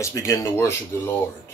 Let's begin to worship the Lord.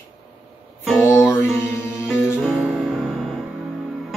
For he is Lord.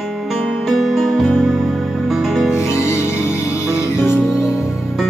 He is Lord.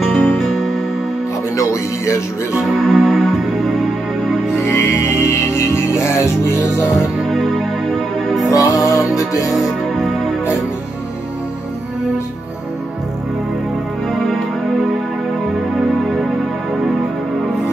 How we know he has risen? He has risen from the dead and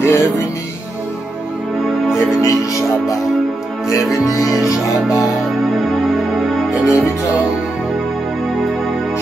he Every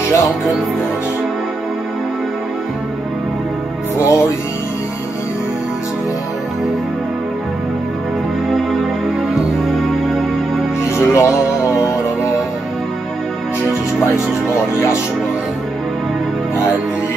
shall confess. For he is Lord. He's Lord of all. Jesus Christ is Lord, Yahshua, and he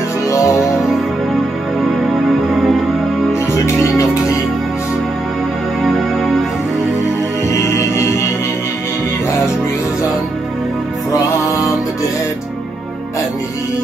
is Lord. He's the King of Kings. He has risen from the dead, and he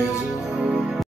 is alive.